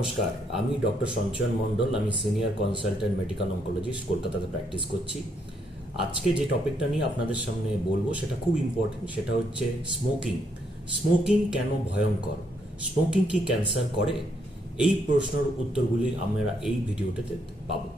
নমস্কার, আমি ডক্টর সঞ্চয়ন মণ্ডল, আমি সিনিয়র কনসালটেন্ট মেডিকেল অঙ্কোলজিস্ট কলকাতাতে প্র্যাকটিস করছি। আজকে যে টপিকটা নিয়ে আপনাদের সামনে বলব, সেটা খুব ইম্পর্টেন্ট সেটা হচ্ছে স্মোকিং স্মোকিং কেন ভয়ঙ্কর? স্মোকিং কি ক্যান্সার করে? এই প্রশ্নের উত্তরগুলি আমরা এই ভিডিওটাতে পাবো।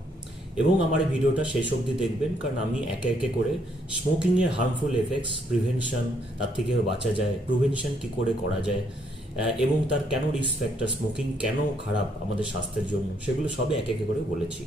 এবং আমার এই ভিডিওটা শেষ অবধি দেখবেন, কারণ আমি একে একে করে স্মোকিংয়ের হার্মফুল এফেক্টস প্রিভেনশন তার থেকে বাঁচা যায়। প্রিভেনশন কি করে করা যায়? এবং তার কেন রিস্ক ফ্যাক্টর স্মোকিং কেন খারাপ আমাদের স্বাস্থ্যের জন্য, সেগুলো সবই একে একে করে বলেছি।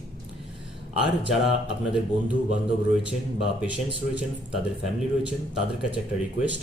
আর যারা আপনাদের বন্ধু বান্ধব রয়েছেন বা পেশেন্টস রয়েছেন, তাদের ফ্যামিলি রয়েছেন, তাদের কাছে একটা রিকোয়েস্ট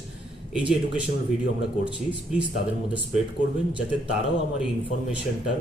এই যে এডুকেশনাল ভিডিও আমরা করছি প্লিজ তাদের মধ্যে স্প্রেড করবেন, যাতে তারাও আমার এই ইনফরমেশনটার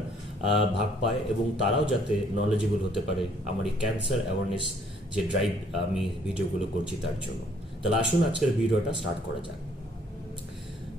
ভাগ পায় এবং তারাও যাতে নলেজেবল হতে পারে আমার এই ক্যান্সার অ্যাওয়ারনেস যে ড্রাইভ আমি ভিডিওগুলো করছি তার জন্য। তাহলে আসুন আজকের ভিডিওটা স্টার্ট করা যাক।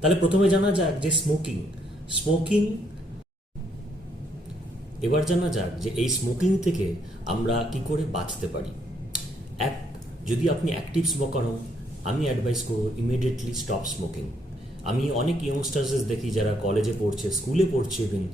তাহলে প্রথমে জানা যাক যে স্মোকিং স্মোকিং এবার জানা যাক যে এই স্মোকিং থেকে আমরা কি করে বাঁচতে পারি। এক, যদি আপনি অ্যাক্টিভ স্মোকার হন, আমি অ্যাডভাইস করব ইমিডিয়েটলি স্টপ স্মোকিং আমি অনেক ইয়ংস্টার্সেস দেখি যারা কলেজে পড়ছে স্কুলে পড়ছে ইভিন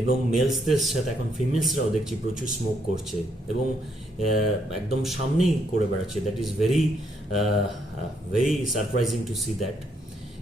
এবং মেলসদের সাথে এখন ফিমেলসরাও দেখছি প্রচুর স্মোক করছে এবং একদম সামনেই করে বেড়াচ্ছে। That is very very surprising to see that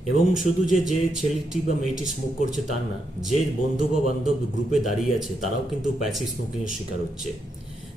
এবং শুধু যে যে ছেলেটি বা মেয়েটি স্মোক করছে তার না, যে বন্ধু বা বান্ধব গ্রুপে দাঁড়িয়ে আছে, তারাও কিন্তু প্যাসিভ স্মোকিং এর শিকার হচ্ছে।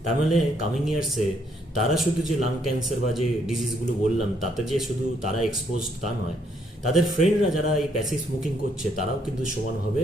তার মানে কামিং ইয়ার্সে তারা শুধু যে লাং ক্যান্সার বা যে ডিজিজগুলো বললাম, তাতে যে শুধু তারা এক্সপোজ তা নয়, তাদের ফ্রেন্ডরা যারা এই প্যাসিভ স্মোকিং করছে, তারাও কিন্তু সমানভাবে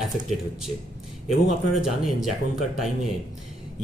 অ্যাফেক্টেড হচ্ছে। এবং আপনারা জানেন যে এখনকার টাইমে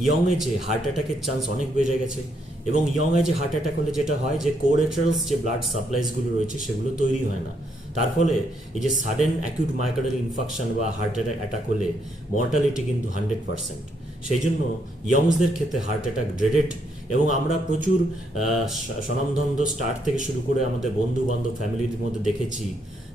ইয়ং এজে হার্ট অ্যাটাকের চান্স অনেক বেড়ে গেছে। এবং ইয়ং এজে হার্ট অ্যাটাক হলে যেটা হয় যে কোরেটারালস যে ব্লাড সাপ্লাইসগুলো রয়েছে সেগুলো তৈরি হয় না। তার ফলে এই যে সাডেন অ্যাকিউট মাইকার্ডাল ইনফেকশন বা হার্ট অ্যাটাক হলে মর্টালিটি কিন্তু হান্ড্রেড পার্সেন্ট সেই জন্য ইয়ংসদের ক্ষেত্রে হার্ট অ্যাটাক ড্রেডেড এবং আমরা প্রচুর আহ, স- স্টার্ট থেকে শুরু করে আমাদের বন্ধু বান্ধব ফ্যামিলির মধ্যে দেখেছি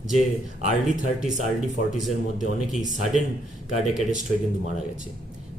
যে আর্লি থার্টিস আর্লি ফর্টিসের মধ্যে অনেকেই সাডেন কার্ডিয়াক অ্যারেস্ট হয়ে কিন্তু মারা গেছে।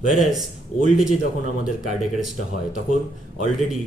ওয়ারাস ওল্ড এজে যখন আমাদের কার্ডিয়াক অ্যারেস্টটা হয়, তখন অলরেডি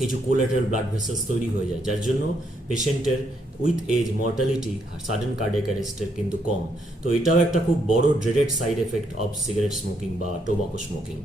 কিছু কোলাটারাল ব্লাড ভেসেলস তৈরি হয়ে যায়, যার জন্য পেশেন্টের with age mortality sudden cardiac অ্যারেস্টের কিন্তু কম। তো এটাও একটা খুব বড় dreaded side effect of cigarette smoking বা টোবাকো স্মোকিং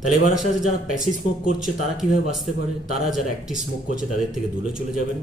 তাহলে এবার আসা যারা প্যাসিভ স্মোক করছে, তারা কীভাবে বাঁচতে পারে? তারা যারা অ্যাক্টিভ স্মোক করছে, তাদের থেকে দূরে চলে যাবেন।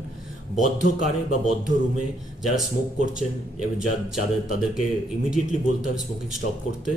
বদ্ধ কারে বা বদ্ধ রুমে যারা স্মোক করছেন, এবং যাদের, তাদেরকে ইমিডিয়েটলি বলতে হবে স্মোকিং স্টপ করতে।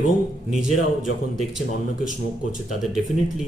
এবং নিজেরাও যখন দেখছেন অন্য কেউ স্মোক করছে, তাদের ডেফিনেটলি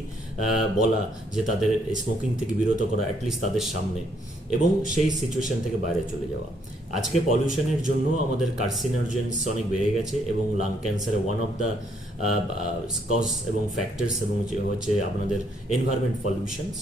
বলা যে তাদের স্মোকিং থেকে বিরত করা অ্যাটলিস্ট তাদের সামনে এবং সেই সিচুয়েশন থেকে বাইরে চলে যাওয়া। আজকে পলিউশনের জন্য আমাদের কার্সিনোজেন্স অনেক বেড়ে গেছে এবং লাং ক্যান্সারে ওয়ান অফ দ্য কজ এবং ফ্যাক্টরস এবং হচ্ছে আপনাদের এনভায়রনমেন্ট পলিউশনস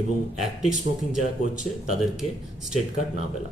এবং অ্যাক্টিভ স্মোকিং যারা করছে, তাদেরকে স্টেট কার্ড না পেলা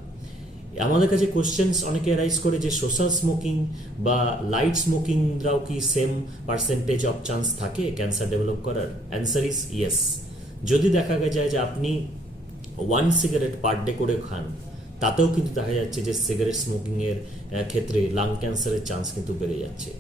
আমাদের কাছে কোশ্চেন্স অনেকে রাইজ করে যে সোশ্যাল স্মোকিং বা লাইট স্মোকিংরাও কি সেম পার্সেন্টেজ অফ চান্স থাকে ক্যান্সার ডেভেলপ করার? অ্যান্সার ইজ ইয়েস যদি দেখা যায় যে আপনি ওয়ান সিগারেট পার ডে করে খান, তাতেও কিন্তু দেখা যাচ্ছে যে সিগারেট স্মোকিংয়ের ক্ষেত্রে লাং ক্যান্সারের চান্স কিন্তু বেড়ে যাচ্ছে।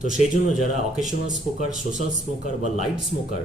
তো সেই জন্য যারা অকেশনাল স্মোকার সোশ্যাল স্মোকার বা লাইট স্মোকার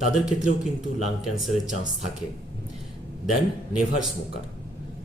তাদের ক্ষেত্রেও কিন্তু লাং ক্যান্সারের চান্স থাকে। দেন নেভার স্মোকার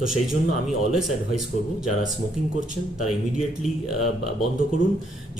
তো সেই জন্য আমি অলওয়েজ অ্যাডভাইস করব, যারা স্মোকিং করছেন, তারা ইমিডিয়েটলি বন্ধ করুন।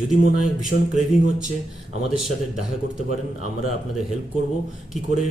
যদি মনে হয় ভীষণ ক্রেভিং হচ্ছে, আমাদের সাথে দেখা করতে পারেন, আমরা আপনাদের হেল্প করব। কি করে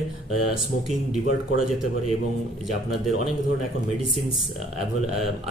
স্মোকিং ডিভার্ট করা যেতে পারে এবং যে আপনাদের অনেক ধরনের এখন মেডিসিনস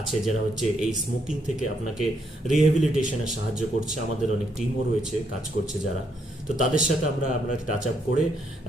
আছে, যারা হচ্ছে এই স্মোকিং থেকে আপনাকে রিহেবিলিটেশনে সাহায্য করছে। আমাদের অনেক টিমও রয়েছে, কাজ করছে যারা। তো তাদের সাথে আমরা আমরা টাচ আপ করে,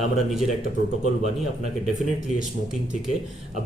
আমরা নিজের একটা প্রোটোকল বানিয়ে আপনাকে ডেফিনেটলি স্মোকিং থেকে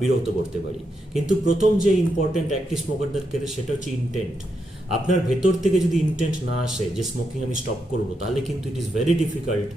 বিরত করতে পারি। কিন্তু প্রথম যে ইম্পর্টেন্ট অ্যাক্টিভ স্মোকারদের ক্ষেত্রে সেটা হচ্ছে ইন্টেন্ট আপনার ভেতর থেকে যদি ইন্টেন্ট না আসে যে স্মোকিং আমি স্টপ করব, তাহলে কিন্তু it is very difficult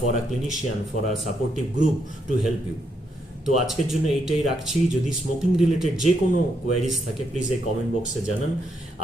for a clinician for a supportive group to help you তো আজকের জন্য এইটাই রাখছি। যদি স্মোকিং রিলেটেড যে কোনো কোয়ারিজ থাকে প্লিজ এই কমেন্ট বক্সে জানান।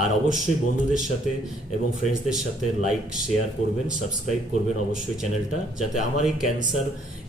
আর অবশ্যই বন্ধুদের সাথে এবং ফ্রেন্ডসদের সাথে লাইক শেয়ার করবেন সাবস্ক্রাইব করবেন অবশ্যই চ্যানেলটা যাতে আমার এই ক্যান্সার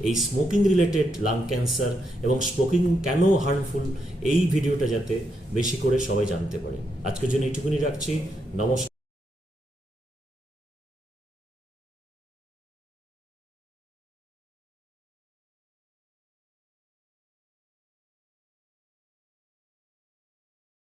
এই স্মোকিং রিলেটেড লাং ক্যান্সার এবং স্মোকিং কেন হার্মফুল এই ভিডিওটা যাতে বেশি করে সবাই জানতে পারে। আজকের জন্য এইটুকুনি রাখছি। নমস্কার।